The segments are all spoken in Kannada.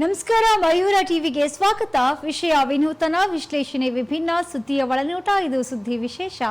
ನಮಸ್ಕಾರ, ಮಯೂರ ಟಿವಿಗೆ ಸ್ವಾಗತ. ವಿಷಯ ವಿನೂತನ, ವಿಶ್ಲೇಷಣೆ ವಿಭಿನ್ನ, ಸುದ್ದಿಯ ಒಳನೋಟ, ಇದು ಸುದ್ದಿ ವಿಶೇಷ.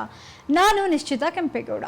ನಾನು ನಿಶ್ಚಿತ ಕೆಂಪೇಗೌಡ.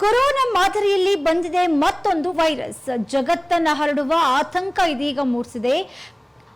ಕೊರೋನಾ ಮಾದರಿಯಲ್ಲಿ ಬಂದಿದೆ ಮತ್ತೊಂದು ವೈರಸ್. ಜಗತ್ತನ್ನ ಹರಡುವ ಆತಂಕ ಇದೀಗ ಮೂಡಿಸಿದೆ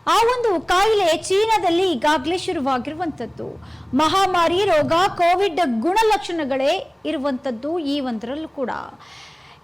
ಆ ಒಂದು ಕಾಯಿಲೆ ಚೀನಾದಲ್ಲಿ ಈಗಾಗಲೇ ಶುರುವಾಗಿರುವಂಥದ್ದು. ಮಹಾಮಾರಿ ರೋಗ, ಕೋವಿಡ್ ಗುಣಲಕ್ಷಣಗಳೇ ಇರುವಂಥದ್ದು ಈ ಒಂದರಲ್ಲೂ ಕೂಡ.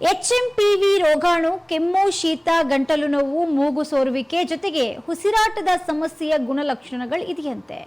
ಎಚ್ ಎಂ ಪಿ ವಿ ರೋಗಾಣು, ಕೆಮ್ಮು, ಶೀತ, ಗಂಟಲು ನೋವು, ಮೂಗು ಸೋರುವಿಕೆ ಜೊತೆಗೆ ಉಸಿರಾಟದ ಸಮಸ್ಯೆಯ ಗುಣಲಕ್ಷಣಗಳು ಇದೆಯಂತೆ.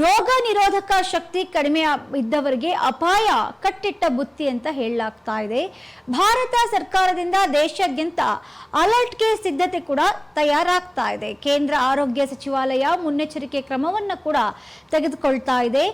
ರೋಗ ನಿರೋಧಕ ಶಕ್ತಿ ಕಡಿಮೆ ಇದ್ದವರಿಗೆ ಅಪಾಯ ಕಟ್ಟಿಟ್ಟ ಬುತ್ತಿ ಅಂತ ಹೇಳಲಾಗ್ತಾ ಇದೆ. ಭಾರತ ಸರ್ಕಾರದಿಂದ ದೇಶಾದ್ಯಂತ ಅಲರ್ಟ್ಗೆ ಸಿದ್ಧತೆ ಕೂಡ ತಯಾರಾಗ್ತಾ ಇದೆ. ಕೇಂದ್ರ ಆರೋಗ್ಯ ಸಚಿವಾಲಯ ಮುನ್ನೆಚ್ಚರಿಕೆ ಕ್ರಮವನ್ನು ಕೂಡ ತೆಗೆದುಕೊಳ್ತಾ ಇದೆ.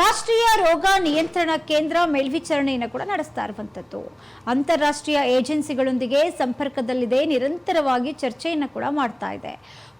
ರಾಷ್ಟ್ರೀಯ ರೋಗ ನಿಯಂತ್ರಣ ಕೇಂದ್ರ ಮೇಲ್ವಿಚಾರಣೆಯನ್ನು ಕೂಡ ನಡೆಸ್ತಾ ಇರುವಂಥದ್ದು ಅಂತಾರಾಷ್ಟ್ರೀಯ ಏಜೆನ್ಸಿಗಳೊಂದಿಗೆ ಸಂಪರ್ಕದಲ್ಲಿದೆ, ನಿರಂತರವಾಗಿ ಚರ್ಚೆಯನ್ನು ಕೂಡ ಮಾಡ್ತಾ ಇದೆ.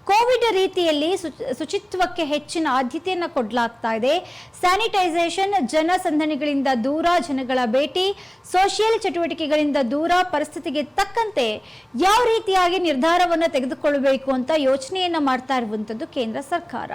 ಕೋವಿಡ್ ರೀತಿಯಲ್ಲಿ ಶುಚಿ- ಶುಚಿತ್ವಕ್ಕೆ ಹೆಚ್ಚಿನ ಆದ್ಯತೆಯನ್ನು ಕೊಡಲಾಗ್ತಾ ಇದೆ. ಸ್ಯಾನಿಟೈಸೇಷನ್, ಜನಸಂದಣಿಗಳಿಂದ ದೂರ ಜನಗಳ ಭೇಟಿ, ಸೋಷಿಯಲ್ ಚಟುವಟಿಕೆಗಳಿಂದ ದೂರ ಪರಿಸ್ಥಿತಿಗೆ ತಕ್ಕಂತೆ ಯಾವ ರೀತಿಯಾಗಿ ನಿರ್ಧಾರವನ್ನು ತೆಗೆದುಕೊಳ್ಳಬೇಕು ಅಂತ ಯೋಚನೆಯನ್ನು ಮಾಡ್ತಾ ಇರುವಂಥದ್ದು ಕೇಂದ್ರ ಸರ್ಕಾರ.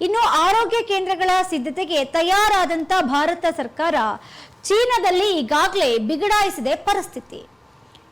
ಇನ್ನು ಆರೋಗ್ಯ ಕೇಂದ್ರಗಳ ಸಿದ್ಧತೆಗೆ ತಯಾರಾದಂತ ಭಾರತ ಸರ್ಕಾರ ಚೀನಾದಲ್ಲಿ ಈಗಾಗಲೇ ಬಿಗಡಾಯಿಸಿದೆ ಪರಿಸ್ಥಿತಿ.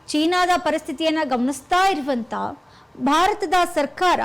ಚೀನಾದ ಪರಿಸ್ಥಿತಿಯನ್ನು ಗಮನಿಸ್ತಾ ಇರುವಂತ ಭಾರತದ ಸರ್ಕಾರ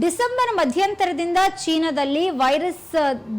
ಡಿಸೆಂಬರ್ ಮಧ್ಯಂತರದಿಂದ ಚೀನಾದಲ್ಲಿ ವೈರಸ್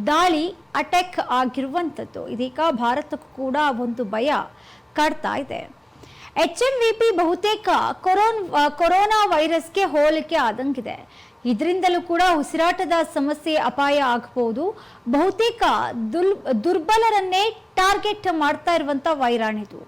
ದಾಳಿ, ಅಟ್ಯಾಕ್ ಆಗಿರುವಂಥದ್ದು. ಇದೀಗ ಭಾರತಕ್ಕೂ ಕೂಡ ಒಂದು ಭಯ ಕಾಡ್ತಾ ಇದೆ. ಎಚ್ ಎಂ ವಿ ಪಿ ಬಹುತೇಕ ಕೊರೋನ್, ಕೊರೋನಾ ವೈರಸ್ಗೆ ಹೋಲಿಕೆ ಆದಂಗಿದೆ. ಇದರಿಂದಲೂ ಕೂಡ ಉಸಿರಾಟದ ಸಮಸ್ಯೆ ಅಪಾಯ ಆಗಬಹುದು ಬಹುತೇಕ ದುರ್ಬಲರನ್ನೇ ಟಾರ್ಗೆಟ್ ಮಾಡ್ತಾ ಇರುವಂತ ವೈರಾಣಿದು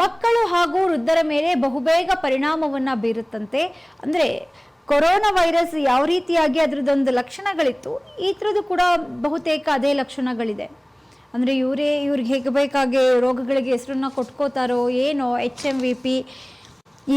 ಮಕ್ಕಳು ಹಾಗೂ ವೃದ್ಧರ ಮೇಲೆ ಬಹುಬೇಗ ಪರಿಣಾಮವನ್ನು ಬೀರುತ್ತಂತೆ. ಅಂದರೆ ಕೊರೋನಾ ವೈರಸ್ ಯಾವ ರೀತಿಯಾಗಿ ಅದರದ್ದೊಂದು ಲಕ್ಷಣಗಳಿತ್ತು, ಈ ಥರದ್ದು ಕೂಡ ಬಹುತೇಕ ಅದೇ ಲಕ್ಷಣಗಳಿದೆ. ಅಂದರೆ ಇವರೇ, ಇವ್ರಿಗೆ ಹೇಗೆ ಬೇಕಾಗಿ ರೋಗಗಳಿಗೆ ಹೆಸರನ್ನ ಕೊಟ್ಕೋತಾರೋ ಏನೋ ಎಚ್ ಎಂ ವಿ ಪಿ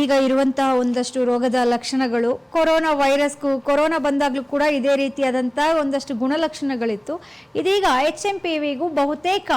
ಈಗ ಇರುವಂತಹ ಒಂದಷ್ಟು ರೋಗದ ಲಕ್ಷಣಗಳು. ಕೊರೋನಾ ವೈರಸ್ಗೂ, ಕೊರೋನಾ ಬಂದಾಗಲೂ ಕೂಡ ಇದೇ ರೀತಿಯಾದಂಥ ಒಂದಷ್ಟು ಗುಣಲಕ್ಷಣಗಳಿತ್ತು. ಇದೀಗ ಎಚ್ ಎಂ ಪಿ ವಿಗೂ ಬಹುತೇಕ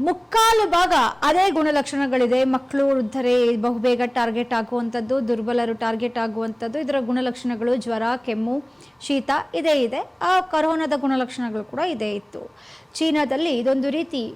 ಮುಕ್ಕಾಲು ಭಾಗ ಅದೇ ಗುಣಲಕ್ಷಣಗಳಿದೆ. ಮಕ್ಕಳು, ವೃದ್ಧರೇ, ಬಹುಬೇಗ ಟಾರ್ಗೆಟ್ ಆಗುವಂಥದ್ದು, ದುರ್ಬಲರು ಟಾರ್ಗೆಟ್ ಆಗುವಂಥದ್ದು, ಇದರ ಗುಣಲಕ್ಷಣಗಳು ಜ್ವರ, ಕೆಮ್ಮು, ಶೀತ ಇದೇ ಇದೆ. ಆ ಕೊರೋನಾದ ಗುಣಲಕ್ಷಣಗಳು ಕೂಡ ಇದೇ ಇತ್ತು. ಚೀನಾದಲ್ಲಿ ಇದೊಂದು ರೀತಿ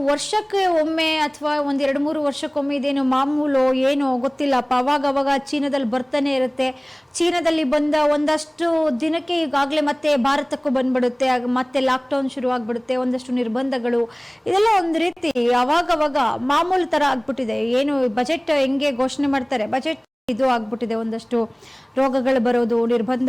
ವರ್ಷಕ್ಕೆ ಒಮ್ಮೆ ಅಥವಾ ಒಂದ್ ಎರಡು ಮೂರು ವರ್ಷಕ್ಕೊಮ್ಮೆ ಇದೇನು ಮಾಮೂಲು ಏನೋ ಗೊತ್ತಿಲ್ಲಪ್ಪ ಅವಾಗ ಅವಾಗ ಚೀನಾದಲ್ಲಿ ಬರ್ತಾನೆ ಇರುತ್ತೆ. ಚೀನಾದಲ್ಲಿ ಬಂದ ಒಂದಷ್ಟು ದಿನಕ್ಕೆ ಈಗಾಗಲೇ ಮತ್ತೆ ಭಾರತಕ್ಕೂ ಬಂದ್ಬಿಡುತ್ತೆ. ಮತ್ತೆ ಲಾಕ್ಡೌನ್ ಶುರು ಆಗ್ಬಿಡುತ್ತೆ ಒಂದಷ್ಟು ನಿರ್ಬಂಧಗಳು. ಇದೆಲ್ಲ ಒಂದು ರೀತಿ ಅವಾಗವಾಗ ಮಾಮೂಲು ಥರ ಆಗ್ಬಿಟ್ಟಿದೆ. ಏನು ಬಜೆಟ್ ಹೆಂಗೆ ಘೋಷಣೆ ಮಾಡ್ತಾರೆ? ಬಜೆಟ್ ಇದು ಆಗ್ಬಿಟ್ಟಿದೆ. ಒಂದಷ್ಟು ರೋಗಗಳು ಬರೋದು, ನಿರ್ಬಂಧ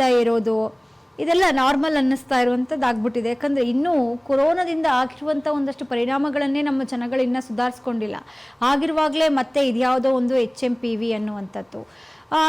ಇರೋದು. ಇದೆಲ್ಲ ನಾರ್ಮಲ್ ಅನ್ನಿಸ್ತಾ ಇರುವಂಥದ್ದು ಆಗ್ಬಿಟ್ಟಿದೆ. ಯಾಕಂದ್ರೆ ಇನ್ನೂ ಕೊರೋನಾದಿಂದ ಆಗಿರುವಂಥ ಒಂದಷ್ಟು ಪರಿಣಾಮಗಳನ್ನೇ ನಮ್ಮ ಜನಗಳು ಇನ್ನೂ ಸುಧಾರಿಸ್ಕೊಂಡಿಲ್ಲ. ಆಗಿರುವಾಗಲೇ ಮತ್ತೆ ಇದ್ಯಾವುದೋ ಒಂದು ಎಚ್ ಎಂ ಪಿ ವಿ ಅನ್ನುವಂಥದ್ದು.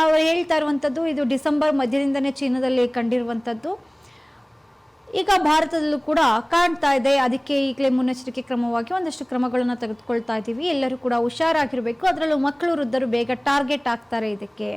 ಅವ್ರು ಹೇಳ್ತಾ ಇರುವಂಥದ್ದು, ಇದು ಡಿಸೆಂಬರ್ ಮಧ್ಯದಿಂದನೇ ಚೀನಾದಲ್ಲಿ ಕಂಡಿರುವಂಥದ್ದು. ಈಗ ಭಾರತದಲ್ಲೂ ಕೂಡ ಕಾಣ್ತಾ ಇದೆ. ಅದಕ್ಕೆ ಈಗಲೇ ಮುನ್ನೆಚ್ಚರಿಕೆ ಕ್ರಮವಾಗಿ ಒಂದಷ್ಟು ಕ್ರಮಗಳನ್ನು ತೆಗೆದುಕೊಳ್ತಾ ಇದ್ದೀವಿ. ಎಲ್ಲರೂ ಕೂಡ ಹುಷಾರಾಗಿರಬೇಕು. ಅದರಲ್ಲೂ ಮಕ್ಕಳು ವೃದ್ಧರು ಬೇಗ ಟಾರ್ಗೆಟ್ ಆಗ್ತಾರೆ ಇದಕ್ಕೆ.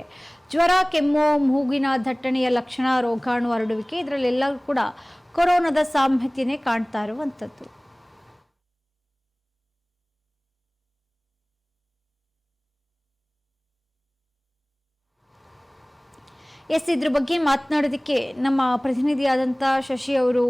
ಜ್ವರ, ಕೆಮ್ಮು, ಮೂಗಿನ ದಟ್ಟಣೆಯ ಲಕ್ಷಣ, ರೋಗಾಣು ಹರಡುವಿಕೆ ಇದರಲ್ಲೆಲ್ಲರೂ ಕೂಡ ಕೊರೋನಾದ ಸಾಮ್ಯತೆಯೇ ಕಾಣ್ತಾ ಇರುವಂಥದ್ದು. ಎಸ್, ಇದ್ರ ಬಗ್ಗೆ ಮಾತನಾಡೋದಕ್ಕೆ ನಮ್ಮ ಪ್ರತಿನಿಧಿಯಾದಂಥ ಶಶಿ ಅವರು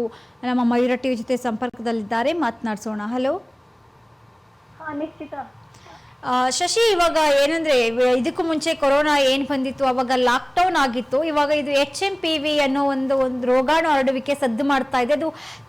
ನಮ್ಮ ಮಯೂರ ಟಿವಿ ಜೊತೆ ಸಂಪರ್ಕದಲ್ಲಿದ್ದಾರೆ. ಮಾತನಾಡಿಸೋಣ. ಹಲೋ ನಿಶ್ಚಿತ. ಶಶಿ ಇವಾಗ ಏನಂದ್ರೆ ಇದಕ್ಕೂ ಮುಂಚೆ ಕೊರೋನಾ ಏನು ಬಂದಿತ್ತು, ಅವಾಗ ಲಾಕ್ಡೌನ್ ಆಗಿತ್ತು, ಇವಾಗ ಇದು ಎಚ್ ಎಂ ಪಿ ವಿ ಅನ್ನೋ ಒಂದು ಒಂದು ರೋಗಾಣು ಹರಡುವಿಕೆ ಸದ್ದು ಮಾಡ್ತಾ ಇದೆ. ಅದು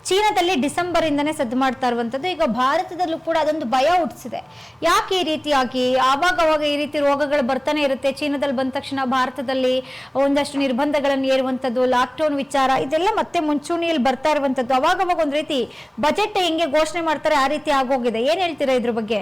ಚೀನಾದಲ್ಲಿ ಡಿಸೆಂಬರ್ ಇಂದನೇ ಸದ್ದು ಮಾಡ್ತಾ ಇರುವಂತದ್ದು ಈಗ ಭಾರತದಲ್ಲೂ ಕೂಡ ಅದೊಂದು ಭಯ ಹುಟ್ಟಿಸಿದೆ. ಯಾಕೆ ಈ ರೀತಿಯಾಗಿ? ಆವಾಗ ಅವಾಗ ಈ ರೀತಿ ರೋಗಗಳು ಬರ್ತಾನೆ ಇರುತ್ತೆ. ಚೀನಾದಲ್ಲಿ ಬಂದ ತಕ್ಷಣ ಭಾರತದಲ್ಲಿ ಒಂದಷ್ಟು ನಿರ್ಬಂಧಗಳನ್ನು ಏರುವಂಥದ್ದು ಲಾಕ್ಡೌನ್ ವಿಚಾರ, ಇದೆಲ್ಲ ಮತ್ತೆ ಮುಂಚೂಣಿಯಲ್ಲಿ ಬರ್ತಾ ಇರುವಂಥದ್ದು. ಅವಾಗ ಅವಾಗ ಒಂದು ರೀತಿ ಬಜೆಟ್ ಹೆಂಗೆ ಘೋಷಣೆ ಮಾಡ್ತಾರೆ ಆ ರೀತಿ ಆಗೋಗಿದೆ. ಏನ್ ಹೇಳ್ತೀರಾ ಇದ್ರ ಬಗ್ಗೆ?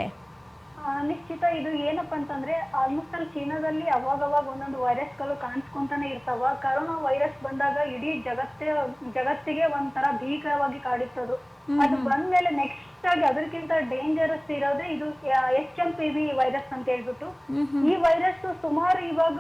ನಿಶ್ಚಿತ ಇದು ಏನಪ್ಪಾ ಅಂತಂದ್ರೆ ಆಲ್ಮೋಸ್ಟ್ ಅಲ್ಲಿ ಚೀನಾದಲ್ಲಿ ಅವಾಗ ಅವಾಗ ಒಂದೊಂದು ವೈರಸ್ಗಳು ಕಾಣಿಸ್ಕೊಂತಾನೆ ಇರ್ತಾವ. ಕರೋನಾ ವೈರಸ್ ಬಂದಾಗ ಇಡೀ ಜಗತ್ತೇ ಜಗತ್ತಿಗೆ ಒಂಥರ ಭೀಕರವಾಗಿ ಕಾಡಿಸೋದು ಅದು ಬಂದ್ಮೇಲೆ ನೆಕ್ಸ್ಟ್ ಆಗಿ ಅದಕ್ಕಿಂತ ಡೇಂಜರಸ್ ಇರೋದೇ ಇದು H M P V virus ಅಂತ ಹೇಳ್ಬಿಟ್ಟು. ಈ ವೈರಸ್ ಸುಮಾರು ಇವಾಗ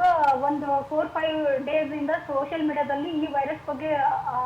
ಒಂದು ಫೋರ್ ಫೈವ್ ಡೇಸ್ ಇಂದ ಸೋಷಿಯಲ್ ಮೀಡಿಯಾದಲ್ಲಿ ಈ ವೈರಸ್ ಬಗ್ಗೆ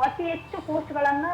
ಅತಿ ಹೆಚ್ಚು ಪೋಸ್ಟ್ ಗಳನ್ನ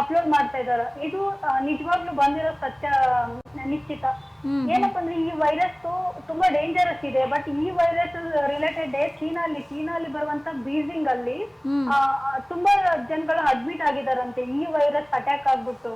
ಅಪ್ಲೋಡ್ ಮಾಡ್ತಾ ಇದ್ದಾರೆ ಇದು ನಿಜವಾಗ್ಲೂ ಬಂದಿರೋ ಸತ್ಯ ನಿಶ್ಚಿತ. ಏನಪ್ಪ ಅಂದ್ರೆ ಈ ವೈರಸ್ ತುಂಬಾ ಡೇಂಜರಸ್ ಇದೆ. ಬಟ್ ಈ ವೈರಸ್ ರಿಲೇಟೆಡ್ ಚೀನಾಲಿ ಚೀನಾಲಿ ಬರುವಂತ ಬೀಜಿಂಗ್ ಅಲ್ಲಿ ತುಂಬಾ ಜನಗಳು ಅಡ್ಮಿಟ್ ಆಗಿದಾರಂತೆ. ಈ ವೈರಸ್ ಅಟ್ಯಾಕ್ ಆಗ್ಬಿಟ್ಟು.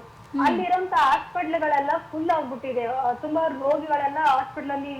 ಅಲ್ಲಿರುವಂತ ಹಾಸ್ಪಿಟ್ಲ್ಗಳೆಲ್ಲ ಫುಲ್ ಆಗ್ಬಿಟ್ಟಿದೆ. ತುಂಬಾ ರೋಗಿಗಳೆಲ್ಲ ಹಾಸ್ಪಿಟಲ್ ಅಲ್ಲಿ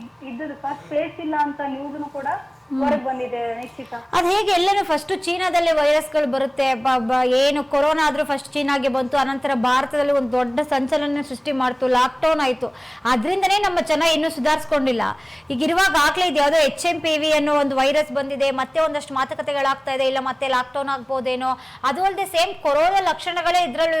ಫಸ್ಟ್ ಸ್ಪೇಸ್ ಇಲ್ಲ ಅಂತ ನ್ಯೂಸ್ ಕೂಡ ಹೊರಗ್ ಬಂದಿದೆ ನಿಶ್ಚಿತ. ಅದು ಹೇಗೆ ಎಲ್ಲೆಲ್ಲೂ ಫಸ್ಟ್ ಚೀನಾದಲ್ಲಿ ವೈರಸ್ಗಳು ಬರುತ್ತೆ ಬ- ಬ- ಏನು ಕೊರೋನಾ ಆದ್ರೂ ಫಸ್ಟ್ ಚೀನಾಗೆ ಬಂತು ಅನಂತರ ಭಾರತದಲ್ಲಿ ಒಂದು ದೊಡ್ಡ ಸಂಚಲನ ಸೃಷ್ಟಿ ಮಾಡ್ತು ಲಾಕ್ಡೌನ್ ಆಯ್ತು. ಅದರಿಂದನೇ ನಮ್ಮ ಜನ ಇನ್ನೂ ಸುಧಾರಿಸ್ಕೊಂಡಿಲ್ಲ. ಈಗ ಇರುವಾಗ ಆಗ್ಲೇ ಇದು ಯಾವ್ದೋ ಎಚ್ ಎಂ ಪಿ ವಿ ಅನ್ನೋ ಒಂದು ವೈರಸ್ ಬಂದಿದೆ ಮತ್ತೆ ಒಂದಷ್ಟು ಮಾತುಕತೆಗಳಾಗ್ತಾ ಇದೆ ಇಲ್ಲ ಮತ್ತೆ ಲಾಕ್ಡೌನ್ ಆಗ್ಬೋದೇನೋ ಅದು ಅಲ್ಲದೆ ಸೇಮ್ ಕೊರೋನಾ ಲಕ್ಷಣಗಳೇ ಇದ್ರಲ್ಲೂ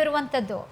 ಇರುವಂತದ್ದು.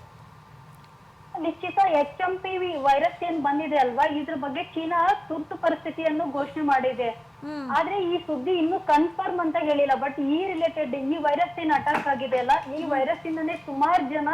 ನಿಶ್ಚಿತ H M P V virus ಏನ್ ಬಂದಿದೆ ಅಲ್ವಾ? ಇದ್ರ ಬಗ್ಗೆ ಚೀನಾ ತುರ್ತು ಪರಿಸ್ಥಿತಿಯನ್ನು ಘೋಷಣೆ ಮಾಡಿದೆ. ಆದ್ರೆ ಈ ಸುದ್ದಿ ಇನ್ನು ಕನ್ಫರ್ಮ್ ಅಂತ ಹೇಳಿಲ್ಲ ಬಟ್ ಈ ರಿಲೇಟೆಡ್ ಈ ವೈರಸ್ ಏನ್ ಅಟ್ಯಾಕ್ ಆಗಿದೆ ಅಲ್ಲ ಈ ವೈರಸ್ ಇಂದನೇ ಸುಮಾರು ಜನ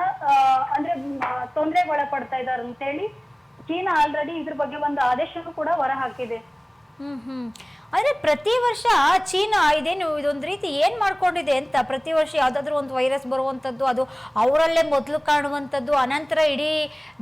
ಅಂದ್ರೆ ತೊಂದರೆಗೆ ಒಳಪಡ್ತಾ ಇದಾರೆ ಅಂತ ಹೇಳಿ ಚೀನಾ ಆಲ್ರೆಡಿ ಇದ್ರ ಬಗ್ಗೆ ಒಂದು ಆದೇಶನೂ ಕೂಡ ಹೊರ ಹಾಕಿದೆ ಹ್ಮ್ ಹ್ಮ್. ಅಂದ್ರೆ ಪ್ರತಿ ವರ್ಷ ಚೀನಾ ಇದೇನು ಇದೊಂದು ರೀತಿ ಏನು ಮಾಡ್ಕೊಂಡಿದೆ ಅಂತ ಪ್ರತಿ ವರ್ಷ ಯಾವ್ದಾದ್ರು ಒಂದು ವೈರಸ್ ಬರುವಂತದ್ದು, ಅದು ಅವರಲ್ಲೇ ಮೊದಲು ಕಾಣುವಂಥದ್ದು ಅನಂತರ ಇಡೀ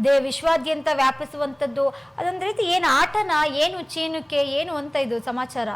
ದೇ ವಿಶ್ವಾದ್ಯಂತ ವ್ಯಾಪಿಸುವಂಥದ್ದು ಅದೊಂದು ರೀತಿ ಏನು ಆಟನ, ಏನು ಚೀನಕ್ಕೆ, ಏನು ಅಂತ ಇದು ಸಮಾಚಾರ?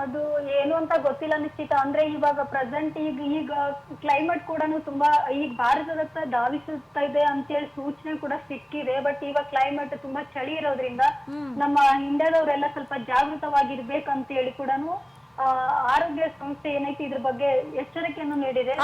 ಅದು ಏನು ಅಂತ ಗೊತ್ತಿಲ್ಲ ನಿಶ್ಚಿತ. ಅಂದ್ರೆ ಇವಾಗ ಪ್ರೆಸೆಂಟ್ ಈಗ ಈಗ ಕ್ಲೈಮೇಟ್ ಕೂಡ ತುಂಬಾ ಈಗ ಭಾರತದತ್ತ ಧಾವಿಸುತ್ತಾ ಇದೆ ಅಂತೇಳಿ ಸೂಚನೆ ಕೂಡ ಸಿಕ್ಕಿದೆ. ಬಟ್ ಈಗ ಕ್ಲೈಮೇಟ್ ತುಂಬಾ ಚಳಿ ಇರೋದ್ರಿಂದ ನಮ್ಮ ಇಂಡಿಯಾದವರೆಲ್ಲ ಸ್ವಲ್ಪ ಜಾಗೃತವಾಗಿರ್ಬೇಕಂತ ಹೇಳಿ ಕೂಡ ಆರೋಗ್ಯ ಸಂಸ್ಥೆ ಏನೈತಿ ಇದ್ರ ಬಗ್ಗೆ ಎಚ್ಚರಿಕೆಯನ್ನು ನೀಡಿದೆ.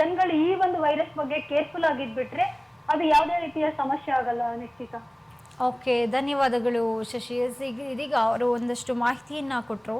ಜನಗಳು ಈ ಒಂದು ವೈರಸ್ ಬಗ್ಗೆ ಕೇರ್ಫುಲ್ ಆಗಿದ್ಬಿಟ್ರೆ ಅದು ಯಾವುದೇ ರೀತಿಯ ಸಮಸ್ಯೆ ಆಗಲ್ಲ ನಿಶ್ಚಿತ. ಓಕೆ ಧನ್ಯವಾದಗಳು ಶಶಿ. ಇದೀಗ ಅವರು ಒಂದಷ್ಟು ಮಾಹಿತಿಯನ್ನ ಕೊಟ್ಟರು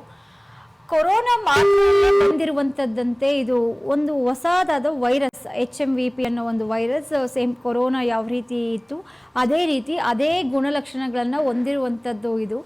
ಕೊರೋನಾ ಮಾತ್ರ ಬಂದಿರುವಂತದ್ದಂತೆ ಇದು ಒಂದು ಹೊಸದಾದ virus H M V P ಅನ್ನೋ ಒಂದು ವೈರಸ್, ಸೇಮ್ ಕೊರೋನಾ ಯಾವ ರೀತಿ ಇತ್ತು, ಅದೇ ರೀತಿ ಅದೇ ಗುಣಲಕ್ಷಣಗಳನ್ನು ಹೊಂದಿರುವಂಥದ್ದು ಇದು.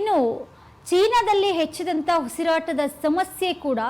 ಇನ್ನು ಚೀನಾದಲ್ಲಿ ಹೆಚ್ಚಿದಂಥ ಉಸಿರಾಟದ ಸಮಸ್ಯೆ ಕೂಡ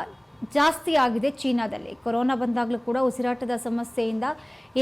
ಜಾಸ್ತಿ ಆಗಿದೆ ಚೀನಾದಲ್ಲಿ. ಕೊರೋನಾ ಬಂದಾಗಲೂ ಕೂಡ ಉಸಿರಾಟದ ಸಮಸ್ಯೆಯಿಂದ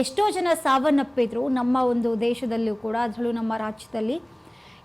ಎಷ್ಟೋ ಜನ ಸಾವನ್ನಪ್ಪಿದ್ರು ನಮ್ಮ ಒಂದು ದೇಶದಲ್ಲೂ ಕೂಡ, ಅದರಲ್ಲೂ ನಮ್ಮ ರಾಜ್ಯದಲ್ಲಿ.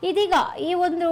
ಇದೀಗ ಈ ಒಂದು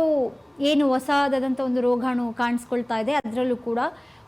ಏನು ಹೊಸದಾದಂಥ ಒಂದು ರೋಗಾಣು ಕಾಣಿಸ್ಕೊಳ್ತಾ ಇದೆ, ಅದರಲ್ಲೂ ಕೂಡ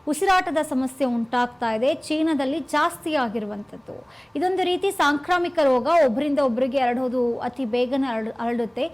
ಉಸಿರಾಟದ ಸಮಸ್ಯೆ ಉಂಟಾಗ್ತಾ ಇದೆ, ಚೀನಾದಲ್ಲಿ ಜಾಸ್ತಿ ಆಗಿರುವಂಥದ್ದು ಇದೊಂದು ರೀತಿ ಸಾಂಕ್ರಾಮಿಕ ರೋಗ, ಒಬ್ಬರಿಂದ ಒಬ್ಬರಿಗೆ ಹರಡೋದು ಅತಿ ಬೇಗನೆ ಹರಡ್, ಹರಡುತ್ತೆ.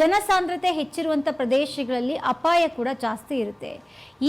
ಜನಸಾಂದ್ರತೆ ಹೆಚ್ಚಿರುವಂಥ ಪ್ರದೇಶಗಳಲ್ಲಿ ಅಪಾಯ ಕೂಡ ಜಾಸ್ತಿ ಇರುತ್ತೆ.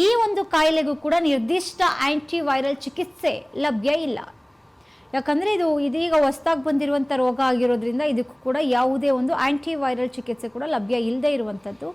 ಈ ಒಂದು ಕಾಯಿಲೆಗೂ ಕೂಡ ನಿರ್ದಿಷ್ಟ ಆ್ಯಂಟಿವೈರಲ್ ವೈರಲ್ ಚಿಕಿತ್ಸೆ ಲಭ್ಯ ಇಲ್ಲ. ಯಾಕಂದರೆ ಇದು ಇದೀಗ ಹೊಸದಾಗಿ ಬಂದಿರುವಂಥ ರೋಗ ಆಗಿರೋದ್ರಿಂದ ಇದಕ್ಕೂ ಕೂಡ ಯಾವುದೇ ಒಂದು ಆ್ಯಂಟಿವೈರಲ್ ವೈರಲ್ ಚಿಕಿತ್ಸೆ ಕೂಡ ಲಭ್ಯ ಇಲ್ಲದೆ ಇರುವಂಥದ್ದು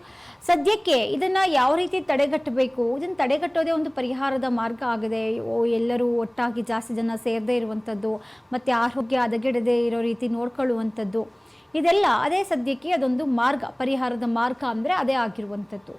ಸದ್ಯಕ್ಕೆ ಇದನ್ನು ಯಾವ ರೀತಿ ತಡೆಗಟ್ಟಬೇಕು? ಇದನ್ನು ತಡೆಗಟ್ಟೋದೇ ಒಂದು ಪರಿಹಾರದ ಮಾರ್ಗ ಆಗಿದೆ. ಎಲ್ಲರೂ ಒಟ್ಟಾಗಿ ಜಾಸ್ತಿ ಜನ ಸೇರದೇ ಇರುವಂಥದ್ದು ಮತ್ತು ಆರೋಗ್ಯ ಹದಗೆಡದೆ ಇರೋ ರೀತಿ ನೋಡ್ಕೊಳ್ಳುವಂಥದ್ದು ಇದೆಲ್ಲ ಅದೇ ಸದ್ಯಕ್ಕೆ ಅದೊಂದು ಮಾರ್ಗ, ಪರಿಹಾರದ ಮಾರ್ಗ ಅಂದರೆ ಅದೇ ಆಗಿರುವಂಥದ್ದು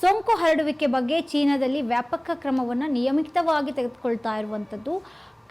ಸೋಂಕು ಹರಡುವಿಕೆ ಬಗ್ಗೆ ಚೀನಾದಲ್ಲಿ ವ್ಯಾಪಕ ಕ್ರಮವನ್ನು ನಿಯಮಿತವಾಗಿ ತೆಗೆದುಕೊಳ್ತಾ ಇರುವಂಥದ್ದು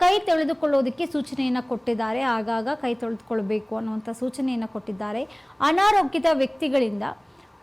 ಕೈ ತೊಳೆದುಕೊಳ್ಳೋದಕ್ಕೆ ಸೂಚನೆಯನ್ನು ಕೊಟ್ಟಿದ್ದಾರೆ. ಆಗಾಗ ಕೈ ತೊಳೆದುಕೊಳ್ಬೇಕು ಅನ್ನುವಂಥ ಸೂಚನೆಯನ್ನು ಕೊಟ್ಟಿದ್ದಾರೆ. ಅನಾರೋಗ್ಯದ ವ್ಯಕ್ತಿಗಳಿಂದ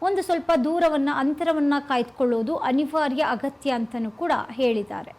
ಒಂದು ಸ್ವಲ್ಪ ದೂರವನ್ನು, ಅಂತರವನ್ನು ಕಾಯ್ದುಕೊಳ್ಳೋದು ಅನಿವಾರ್ಯ, ಅಗತ್ಯ ಅಂತಲೂ ಕೂಡ ಹೇಳಿದ್ದಾರೆ.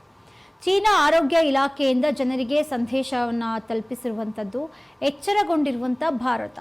ಚೀನಾ ಆರೋಗ್ಯ ಇಲಾಖೆಯಿಂದ ಜನರಿಗೆ ಸಂದೇಶವನ್ನು ತಲುಪಿಸಿರುವಂಥದ್ದು ಎಚ್ಚರಗೊಂಡಿರುವಂಥ ಭಾರತ.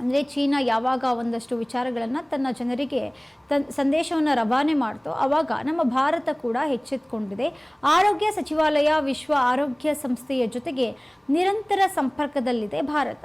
ಅಂದರೆ ಚೀನಾ ಯಾವಾಗ ಒಂದಷ್ಟು ವಿಚಾರಗಳನ್ನು ತನ್ನ ಜನರಿಗೆ ತನ್ ಸಂದೇಶವನ್ನು ರವಾನೆ ಮಾಡ್ತೋ ಆವಾಗ ನಮ್ಮ ಭಾರತ ಕೂಡ ಹೆಚ್ಚೆತ್ಕೊಂಡಿದೆ ಆರೋಗ್ಯ ಸಚಿವಾಲಯ ವಿಶ್ವ ಆರೋಗ್ಯ ಸಂಸ್ಥೆಯ ಜೊತೆಗೆ ನಿರಂತರ ಸಂಪರ್ಕದಲ್ಲಿದೆ Bharat.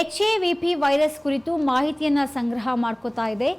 H A V P virus ಕುರಿತು ಮಾಹಿತಿಯನ್ನು ಸಂಗ್ರಹ ಮಾಡ್ಕೋತಾ ಇದೆ.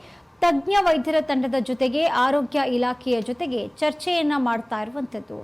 ತಜ್ಞ ವೈದ್ಯರ ತಂಡದ ಜೊತೆಗೆ ಆರೋಗ್ಯ ಇಲಾಖೆಯ ಜೊತೆಗೆ ಚರ್ಚೆಯನ್ನು ಮಾಡ್ತಾ ಇರುವಂಥದ್ದು.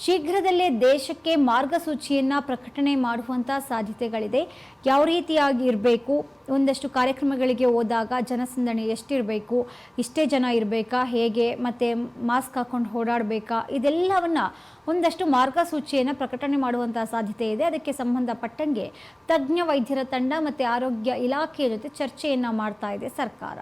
ಶೀಘ್ರದಲ್ಲೇ ದೇಶಕ್ಕೆ ಮಾರ್ಗಸೂಚಿಯನ್ನು ಪ್ರಕಟಣೆ ಮಾಡುವಂಥ ಸಾಧ್ಯತೆಗಳಿದೆ. ಯಾವ ರೀತಿಯಾಗಿ ಇರಬೇಕು? ಒಂದಷ್ಟು ಕಾರ್ಯಕ್ರಮಗಳಿಗೆ ಹೋದಾಗ ಜನಸಂದಣಿ ಎಷ್ಟಿರಬೇಕು? ಇಷ್ಟೇ ಜನ ಇರಬೇಕಾ? ಹೇಗೆ? ಮತ್ತು ಮಾಸ್ಕ್ ಹಾಕ್ಕೊಂಡು ಓಡಾಡಬೇಕಾ? ಇದೆಲ್ಲವನ್ನು ಒಂದಷ್ಟು ಮಾರ್ಗಸೂಚಿಯನ್ನು ಪ್ರಕಟಣೆ ಮಾಡುವಂಥ ಸಾಧ್ಯತೆ ಇದೆ. ಅದಕ್ಕೆ ಸಂಬಂಧಪಟ್ಟಂಗೆ ತಜ್ಞ ವೈದ್ಯರ ತಂಡ ಮತ್ತು ಆರೋಗ್ಯ ಇಲಾಖೆಯ ಜೊತೆ ಚರ್ಚೆಯನ್ನು ಮಾಡ್ತಾ ಇದೆ ಸರ್ಕಾರ.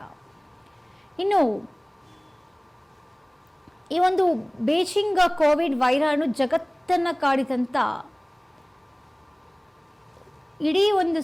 ಇನ್ನು ಈ ಒಂದು ಬೇಜಿಂಗ್ ಕೋವಿಡ್ ವೈರಾಣು ಜಗತ್ತನ್ನು ಕಾಡಿದಂಥ ಇಡೀ ಒಂದು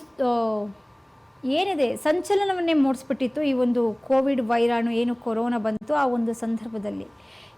ಏನಿದೆ, ಸಂಚಲನವನ್ನೇ ಮೂಡಿಸ್ಬಿಟ್ಟಿತ್ತು ಈ ಒಂದು ಕೋವಿಡ್ ವೈರಾಣು, ಏನು ಕೊರೋನಾ ಬಂತು ಆ ಒಂದು ಸಂದರ್ಭದಲ್ಲಿ.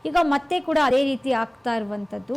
ಈಗ ಮತ್ತೆ ಕೂಡ ಅದೇ ರೀತಿ ಆಗ್ತಾ ಇರುವಂಥದ್ದು.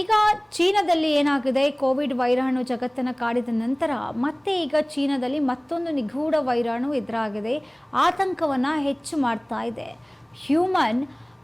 ಈಗ ಚೀನಾದಲ್ಲಿ ಏನಾಗಿದೆ, ಕೋವಿಡ್ ವೈರಾಣು ಜಗತ್ತನ್ನು ಕಾಡಿದ ನಂತರ ಮತ್ತೆ ಈಗ ಚೀನಾದಲ್ಲಿ ಮತ್ತೊಂದು ನಿಗೂಢ ವೈರಾಣು ಎದುರಾಗಿದೆ, ಆತಂಕವನ್ನು ಹೆಚ್ಚು ಮಾಡ್ತಾ ಇದೆ. ಹ್ಯೂಮನ್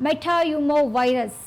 ಮೆಟಾಯುಮೋ ವೈರಸ್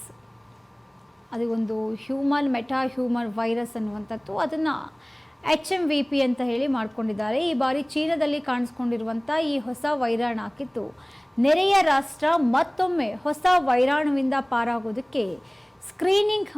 ಅದು ಒಂದು ಹ್ಯೂಮನ್ ಮೆಟಾ ಹ್ಯೂಮನ್ ವೈರಸ್ ಅನ್ನುವಂಥದ್ದು. ಅದನ್ನು ಎಚ್ ಎಂ ವಿ ಪಿ ಅಂತ ಹೇಳಿ ಮಾಡ್ಕೊಂಡಿದ್ದಾರೆ. ಈ ಬಾರಿ ಚೀನಾದಲ್ಲಿ ಕಾಣಿಸ್ಕೊಂಡಿರುವಂಥ ಈ ಹೊಸ ವೈರಾಣು ಹಾಕಿತ್ತು ನೆರೆಯ ರಾಷ್ಟ್ರ ಮತ್ತೊಮ್ಮೆ ಹೊಸ ವೈರಾಣುವಿಂದ ಪಾರಾಗೋದಕ್ಕೆ ಸ್ಕ್ರೀನಿಂಗ್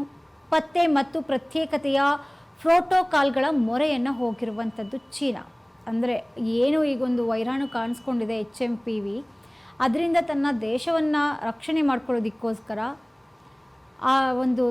ಪತ್ತೆ ಮತ್ತು ಪ್ರತ್ಯೇಕತೆಯ ಪ್ರೋಟೋಕಾಲ್ಗಳ ಮೊರೆಯನ್ನು ಹೋಗಿರುವಂಥದ್ದು ಚೀನಾ. ಅಂದರೆ ಏನು ಈಗೊಂದು ವೈರಾಣು ಕಾಣಿಸ್ಕೊಂಡಿದೆ ಎಚ್ ಎಂ ಪಿ ವಿ ಅದರಿಂದ ತನ್ನ ದೇಶವನ್ನು ರಕ್ಷಣೆ ಮಾಡ್ಕೊಳ್ಳೋದಕ್ಕೋಸ್ಕರ, ಆ ಒಂದು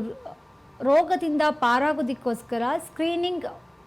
ರೋಗದಿಂದ ಪಾರಾಗೋದಕ್ಕೋಸ್ಕರ ಸ್ಕ್ರೀನಿಂಗ್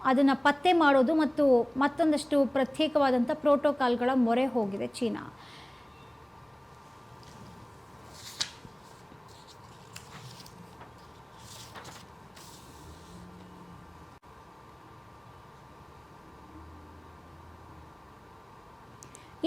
ಅದನ್ನು ಪತ್ತೆ ಮಾಡೋದು ಮತ್ತು ಮತ್ತೊಂದಷ್ಟು ಪ್ರತ್ಯೇಕವಾದಂಥ ಪ್ರೋಟೋಕಾಲ್ಗಳ ಮೊರೆ ಹೋಗಿದೆ ಚೀನಾ.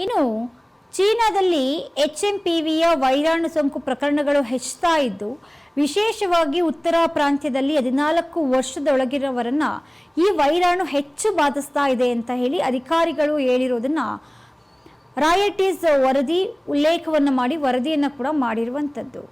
ಇನ್ನು ಚೀನಾದಲ್ಲಿ ಎಚ್ ಎಂ ಪಿ ವಿಯ ವೈರಾಣು ಸೋಂಕು ಪ್ರಕರಣಗಳು ಹೆಚ್ಚುತ್ತಾ ಇದ್ದು, ವಿಶೇಷವಾಗಿ ಉತ್ತರ ಪ್ರಾಂತ್ಯದಲ್ಲಿ ಹದಿನಾಲ್ಕು ವರ್ಷದೊಳಗಿರುವವರನ್ನ ಈ ವೈರಾಣು ಹೆಚ್ಚು ಬಾಧಿಸ್ತಾ ಇದೆ ಅಂತ ಹೇಳಿ ಅಧಿಕಾರಿಗಳು ಹೇಳಿರೋದನ್ನ ರಾಯಟೀಸ್ ವರದಿ ಉಲ್ಲೇಖವನ್ನು ಮಾಡಿ ವರದಿಯನ್ನು ಕೂಡ ಮಾಡಿರುವಂಥದ್ದು.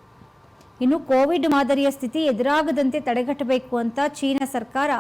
ಇನ್ನು ಕೋವಿಡ್ ಮಾದರಿಯ ಸ್ಥಿತಿ ಎದುರಾಗದಂತೆ ತಡೆಗಟ್ಟಬೇಕು ಅಂತ ಚೀನಾ ಸರ್ಕಾರ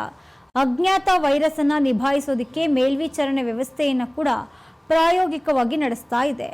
ಅಜ್ಞಾತ ವೈರಸ್ ಅನ್ನ ನಿಭಾಯಿಸೋದಕ್ಕೆ ಮೇಲ್ವಿಚಾರಣೆ ವ್ಯವಸ್ಥೆಯನ್ನು ಕೂಡ ಪ್ರಾಯೋಗಿಕವಾಗಿ ನಡೆಸ್ತಾ ಇದೆ.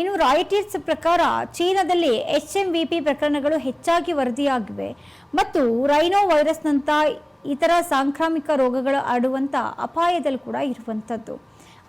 ಇನ್ನು ರಾಯಿಟೀಸ್ ಪ್ರಕಾರ ಚೀನಾದಲ್ಲಿ ಎಚ್ ಎಂ ವಿ ಪಿ ಪ್ರಕರಣಗಳು ಹೆಚ್ಚಾಗಿ ವರದಿಯಾಗಿವೆ ಮತ್ತು ರೈನೋ ವೈರಸ್ನಂಥ ಇತರ ಸಾಂಕ್ರಾಮಿಕ ರೋಗಗಳು ಆಡುವಂಥ ಅಪಾಯದಲ್ಲಿ ಕೂಡ ಇರುವಂಥದ್ದು.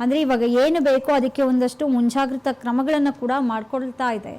ಅಂದರೆ ಇವಾಗ ಏನು ಬೇಕೋ ಅದಕ್ಕೆ ಒಂದಷ್ಟು ಮುಂಜಾಗ್ರತಾ ಕ್ರಮಗಳನ್ನು ಕೂಡ ಮಾಡಿಕೊಳ್ತಾ ಇದೆ.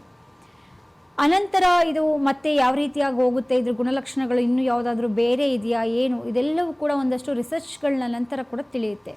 ಅನಂತರ ಇದು ಮತ್ತೆ ಯಾವ ರೀತಿಯಾಗಿ ಹೋಗುತ್ತೆ, ಇದ್ರ ಗುಣಲಕ್ಷಣಗಳು ಇನ್ನೂ ಯಾವುದಾದ್ರೂ ಬೇರೆ ಇದೆಯಾ, ಏನು, ಇದೆಲ್ಲವೂ ಕೂಡ ಒಂದಷ್ಟು ರಿಸರ್ಚ್ಗಳನ್ನ ನಂತರ ಕೂಡ ತಿಳಿಯುತ್ತೆ.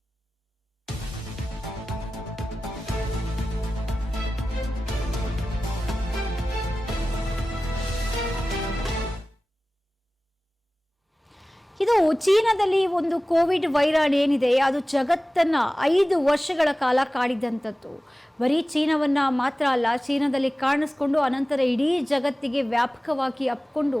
ಇದು ಚೀನಾದಲ್ಲಿ ಒಂದು ಕೋವಿಡ್ ವೈರಾಣು ಏನಿದೆ, ಅದು ಜಗತ್ತನ್ನ ಐದು ವರ್ಷಗಳ ಕಾಲ ಕಾಡಿದಂಥದ್ದು. ಬರೀ ಚೀನಾವನ್ನ ಮಾತ್ರ ಅಲ್ಲ, ಚೀನಾದಲ್ಲಿ ಕಾಣಿಸ್ಕೊಂಡು ಅನಂತರ ಇಡೀ ಜಗತ್ತಿಗೆ ವ್ಯಾಪಕವಾಗಿ ಅಪ್ಕೊಂಡು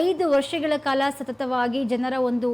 ಐದು ವರ್ಷಗಳ ಕಾಲ ಸತತವಾಗಿ ಜನರ ಒಂದು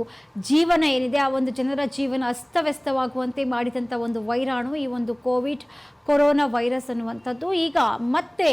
ಜೀವನ ಏನಿದೆ, ಆ ಒಂದು ಜನರ ಜೀವನ ಅಸ್ತವ್ಯಸ್ತವಾಗುವಂತೆ ಮಾಡಿದಂಥ ಒಂದು ವೈರಾಣು ಈ ಒಂದು ಕೋವಿಡ್ ಕೊರೋನಾ ವೈರಸ್ ಅನ್ನುವಂಥದ್ದು. ಈಗ ಮತ್ತೆ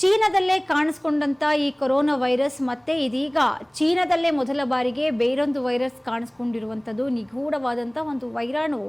ಚೀನಾದಲ್ಲೇ ಕಾಣಿಸ್ಕೊಂಡಂತ ಈ ಕೊರೋನಾ ವೈರಸ್, ಮತ್ತೆ ಇದೀಗ ಚೀನಾದಲ್ಲೇ ಮೊದಲ ಬಾರಿಗೆ ಬೇರೊಂದು ವೈರಸ್ ಕಾಣಿಸ್ಕೊಂಡಿರುವಂಥದ್ದು ನಿಗೂಢವಾದಂಥ ಒಂದು ವೈರಾಣು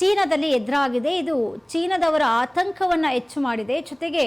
ಚೀನಾದಲ್ಲಿ ಎದುರಾಗಿದೆ. ಇದು ಚೀನಾದವರ ಆತಂಕವನ್ನು ಹೆಚ್ಚು ಮಾಡಿದೆ. ಜೊತೆಗೆ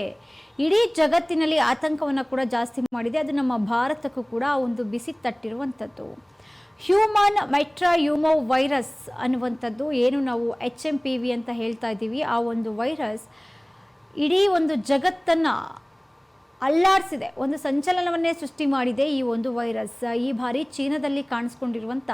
ಇಡೀ ಜಗತ್ತಿನಲ್ಲಿ ಆತಂಕವನ್ನು ಕೂಡ ಜಾಸ್ತಿ ಮಾಡಿದೆ. ಅದು ನಮ್ಮ ಭಾರತಕ್ಕೂ ಕೂಡ ಒಂದು ಬಿಸಿ ತಟ್ಟಿರುವಂಥದ್ದು. ಹ್ಯೂಮನ್ ಮೈಟ್ರಾ ಯೂಮೋ ವೈರಸ್ ಅನ್ನುವಂಥದ್ದು ಏನು ನಾವು ಎಚ್ ಎಂ ಪಿ ವಿ ಅಂತ ಹೇಳ್ತಾ ಇದ್ದೀವಿ. ಆ ಒಂದು ವೈರಸ್ ಇಡೀ ಒಂದು ಜಗತ್ತನ್ನು ಅಲ್ಲಾಡಿಸಿದೆ. ಒಂದು ಸಂಚಲನವನ್ನೇ ಸೃಷ್ಟಿ ಮಾಡಿದೆ ಈ ಒಂದು ವೈರಸ್. ಈ ಬಾರಿ ಚೀನಾದಲ್ಲಿ ಕಾಣಿಸ್ಕೊಂಡಿರುವಂಥ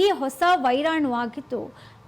ಈ ಹೊಸ ವೈರಾಣು ಆಗಿತ್ತು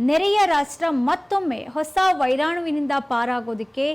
ನೆರೆಯ ರಾಷ್ಟ್ರ ಮತ್ತೊಮ್ಮೆ ಹೊಸ ವೈರಾಣುವಿನಿಂದ ಪಾರಾಗೋದಕ್ಕೆ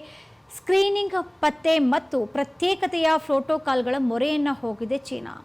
ಸ್ಕ್ರೀನಿಂಗ್ ಪತ್ತೆ ಮತ್ತು ಪ್ರತ್ಯೇಕತೆಯ ಪ್ರೋಟೋಕಾಲ್ಗಳ ಮೊರೆಯನ್ನು ಹೋಗಿದೆ ಚೀನಾ.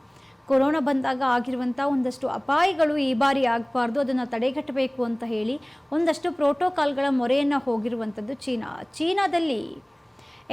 ಕೊರೋನಾ ಬಂದಾಗ ಆಗಿರುವಂಥ ಒಂದಷ್ಟು ಅಪಾಯಗಳು ಈ ಬಾರಿ ಆಗಬಾರ್ದು, ಅದನ್ನು ತಡೆಗಟ್ಟಬೇಕು ಅಂತ ಹೇಳಿ ಒಂದಷ್ಟು ಪ್ರೋಟೋಕಾಲ್ಗಳ ಮೊರೆಯನ್ನು ಹೋಗಿರುವಂಥದ್ದು ಚೀನಾ. ಚೀನಾದಲ್ಲಿ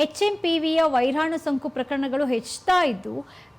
ಎಚ್ ಎಂ ಪಿ ವಿಯ ವೈರಾಣು ಸೋಂಕು ಪ್ರಕರಣಗಳು ಹೆಚ್ಚುತ್ತಾ ಇದ್ದು,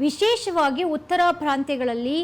ವಿಶೇಷವಾಗಿ ಉತ್ತರ ಪ್ರಾಂತ್ಯಗಳಲ್ಲಿ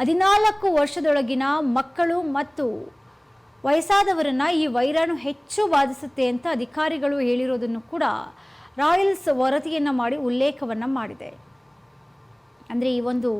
ಹದಿನಾಲ್ಕು ವರ್ಷದೊಳಗಿನ ಮಕ್ಕಳು ಮತ್ತು ವಯಸ್ಸಾದವರನ್ನು ಈ ವೈರಾಣು ಹೆಚ್ಚು ಬಾಧಿಸುತ್ತೆ ಅಂತ ಅಧಿಕಾರಿಗಳು ಹೇಳಿರೋದನ್ನು ಕೂಡ ರಾಯಲ್ಸ್ ವರದಿಯನ್ನು ಮಾಡಿ ಉಲ್ಲೇಖವನ್ನು ಮಾಡಿದೆ. ಅಂದರೆ ಈ ಒಂದು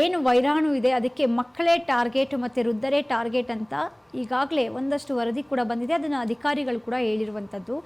ಏನು ವೈರಾಣು ಇದೆ, ಅದಕ್ಕೆ ಮಕ್ಕಳೇ ಟಾರ್ಗೆಟ್ ಮತ್ತು ವೃದ್ಧರೇ ಟಾರ್ಗೆಟ್ ಅಂತ ಈಗಾಗಲೇ ಒಂದಷ್ಟು ವರದಿ ಕೂಡ ಬಂದಿದೆ. ಅದನ್ನು ಅಧಿಕಾರಿಗಳು ಕೂಡ ಹೇಳಿರುವಂಥದ್ದು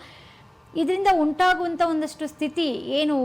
ಇದರಿಂದ ಉಂಟಾಗುವಂಥ ಒಂದಷ್ಟು ಸ್ಥಿತಿ ಏನು?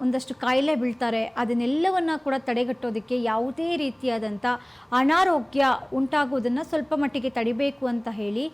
ಒಂದಷ್ಟು ಕಾಯಿಲೆ ಬೀಳ್ತಾರೆ. ಅದನ್ನೆಲ್ಲವನ್ನ ಕೂಡ ತಡೆಗಟ್ಟೋದಕ್ಕೆ ಯಾವುದೇ ರೀತಿಯಾದಂಥ ಅನಾರೋಗ್ಯ ಉಂಟಾಗುವುದನ್ನು ಸ್ವಲ್ಪ ಮಟ್ಟಿಗೆ ತಡಿಬೇಕು ಅಂತ ಹೇಳಿ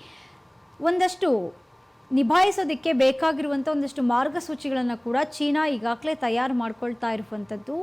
ಒಂದಷ್ಟು ನಿಭಾಯಿಸೋದಕ್ಕೆ ಬೇಕಾಗಿರುವಂಥ ಒಂದಷ್ಟು ಮಾರ್ಗಸೂಚಿಗಳನ್ನು ಕೂಡ ಚೀನಾ ಈಗಾಗಲೇ ತಯಾರು ಮಾಡ್ಕೊಳ್ತಾ ಇರುವಂಥದ್ದು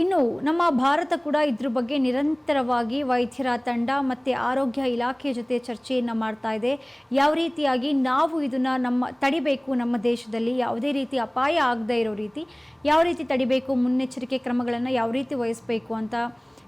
ಇನ್ನು ನಮ್ಮ ಭಾರತ ಕೂಡ ಇದ್ರ ಬಗ್ಗೆ ನಿರಂತರವಾಗಿ ವೈದ್ಯರ ತಂಡ ಮತ್ತು ಆರೋಗ್ಯ ಇಲಾಖೆ ಜೊತೆ ಚರ್ಚೆಯನ್ನು ಮಾಡ್ತಾ ಇದೆ. ಯಾವ ರೀತಿಯಾಗಿ ನಾವು ಇದನ್ನು ನಮ್ಮ ತಡಿಬೇಕು ನಮ್ಮ ದೇಶದಲ್ಲಿ ಯಾವುದೇ ರೀತಿ ಅಪಾಯ ಆಗದೇ ಇರೋ ರೀತಿ ಯಾವ ರೀತಿ ತಡಿಬೇಕು, ಮುನ್ನೆಚ್ಚರಿಕೆ ಕ್ರಮಗಳನ್ನು ಯಾವ ರೀತಿ ವಹಿಸಬೇಕು ಅಂತ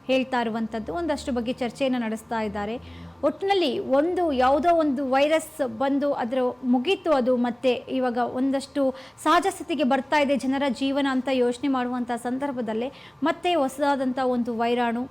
ಹೇಳ್ತಾ ಇರುವಂಥದ್ದು ಒಂದಷ್ಟು ಬಗ್ಗೆ ಚರ್ಚೆಯನ್ನು ನಡೆಸ್ತಾ ಇದ್ದಾರೆ. ಒಟ್ಟಿನಲ್ಲಿ ಒಂದು ಯಾವುದೋ ಒಂದು ವೈರಸ್ ಬಂದು ಅದರ ಮುಗೀತು ಅದು ಮತ್ತೆ ಇವಾಗ ಒಂದಷ್ಟು ಸಹಜ ಸ್ಥಿತಿಗೆ ಬರ್ತಾ ಇದೆ ಜನರ ಜೀವನ ಅಂತ ಯೋಚನೆ ಮಾಡುವಂಥ ಸಂದರ್ಭದಲ್ಲೇ ಮತ್ತೆ ಹೊಸದಾದಂಥ ಒಂದು ವೈರಾಣು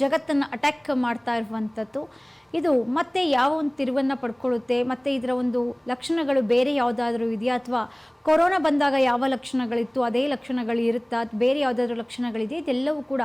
ಜಗತ್ತನ್ನು ಅಟ್ಯಾಕ್ ಮಾಡ್ತಾ ಇರುವಂಥದ್ದು. ಇದು ಮತ್ತೆ ಯಾವ ಒಂದು ತಿರುವನ್ನು ಪಡ್ಕೊಳ್ಳುತ್ತೆ? ಮತ್ತು ಇದರ ಒಂದು ಲಕ್ಷಣಗಳು ಬೇರೆ ಯಾವುದಾದ್ರೂ ಇದೆಯಾ? ಅಥವಾ ಕೊರೋನಾ ಬಂದಾಗ ಯಾವ ಲಕ್ಷಣಗಳಿತ್ತು? ಅದೇ ಲಕ್ಷಣಗಳು ಇರುತ್ತಾ? ಬೇರೆ ಯಾವುದಾದ್ರೂ ಲಕ್ಷಣಗಳಿದೆಯಾ? ಇದೆಲ್ಲವೂ ಕೂಡ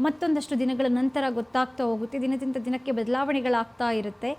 ಮತ್ತೊಂದಷ್ಟು ದಿನಗಳ ನಂತರ ಗೊತ್ತಾಗ್ತಾ ಹೋಗುತ್ತೆ. ದಿನದಿಂದ ದಿನಕ್ಕೆ ಬದಲಾವಣೆಗಳಾಗ್ತಾ ಇರುತ್ತೆ.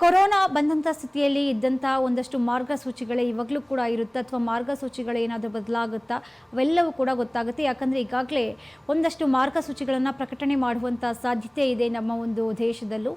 ಕೊರೋನಾ ಬಂದಂಥ ಸ್ಥಿತಿಯಲ್ಲಿ ಇದ್ದಂಥ ಒಂದಷ್ಟು ಮಾರ್ಗಸೂಚಿಗಳೇ ಇವಾಗಲೂ ಕೂಡ ಇರುತ್ತೆ? ಅಥವಾ ಮಾರ್ಗಸೂಚಿಗಳು ಏನಾದರೂ ಬದಲಾಗುತ್ತಾ? ಅವೆಲ್ಲವೂ ಕೂಡ ಗೊತ್ತಾಗುತ್ತೆ. ಯಾಕಂದರೆ ಈಗಾಗಲೇ ಒಂದಷ್ಟು ಮಾರ್ಗಸೂಚಿಗಳನ್ನು ಪ್ರಕಟಣೆ ಮಾಡುವಂಥ ಸಾಧ್ಯತೆ ಇದೆ ನಮ್ಮ ಒಂದು ದೇಶದಲ್ಲೂ.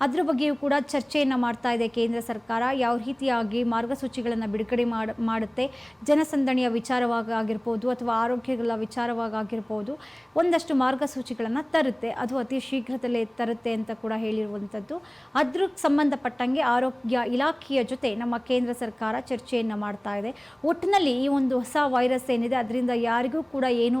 ಅದ್ರ ಬಗ್ಗೆಯೂ ಕೂಡ ಚರ್ಚೆಯನ್ನು ಮಾಡ್ತಾ ಇದೆ ಕೇಂದ್ರ ಸರ್ಕಾರ. ಯಾವ ರೀತಿಯಾಗಿ ಮಾರ್ಗಸೂಚಿಗಳನ್ನು ಬಿಡುಗಡೆ ಮಾಡ, ಮಾಡುತ್ತೆ, ಜನಸಂದಣಿಯ ವಿಚಾರವಾಗಿ ಆಗಿರ್ಬೋದು ಅಥವಾ ಆರೋಗ್ಯಗಳ ವಿಚಾರವಾಗಿ ಆಗಿರ್ಬೋದು, ಒಂದಷ್ಟು ಮಾರ್ಗಸೂಚಿಗಳನ್ನು ತರುತ್ತೆ. ಅದು ಅತಿ ಶೀಘ್ರದಲ್ಲೇ ತರುತ್ತೆ ಅಂತ ಕೂಡ ಹೇಳಿರುವಂಥದ್ದು ಅದ್ರ ಸಂಬಂಧಪಟ್ಟಂಗೆ ಆರೋಗ್ಯ ಇಲಾಖೆಯ ಜೊತೆ ನಮ್ಮ ಕೇಂದ್ರ ಸರ್ಕಾರ ಚರ್ಚೆಯನ್ನು ಮಾಡ್ತಾ ಇದೆ. ಒಟ್ಟಿನಲ್ಲಿ ಈ ಒಂದು ಹೊಸ ವೈರಸ್ ಏನಿದೆ, ಅದರಿಂದ ಯಾರಿಗೂ ಕೂಡ ಏನೂ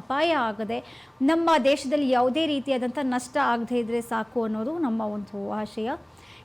ಅಪಾಯ ಆಗದೆ ನಮ್ಮ ದೇಶದಲ್ಲಿ ಯಾವುದೇ ರೀತಿಯಾದಂಥ ನಷ್ಟ ಆಗದೇ ಇದ್ದರೆ ಸಾಕು ಅನ್ನೋದು ನಮ್ಮ ಒಂದು ಆಶಯ.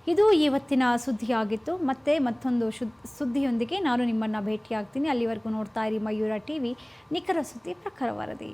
ಇದು ಇವತ್ತಿನ ಸುದ್ದಿಯಾಗಿತ್ತು. ಮತ್ತೆ ಮತ್ತೊಂದು ಸುದ್ದಿಯೊಂದಿಗೆ ನಾನು ನಿಮ್ಮನ್ನು ಭೇಟಿಯಾಗ್ತೀನಿ. ಅಲ್ಲಿವರೆಗೂ ನೋಡ್ತಾ ಇರಿ ಮಯೂರ ಟಿ ವಿ ನಿಖರ ಸುದ್ದಿ ಪ್ರಖರ ವರದಿ.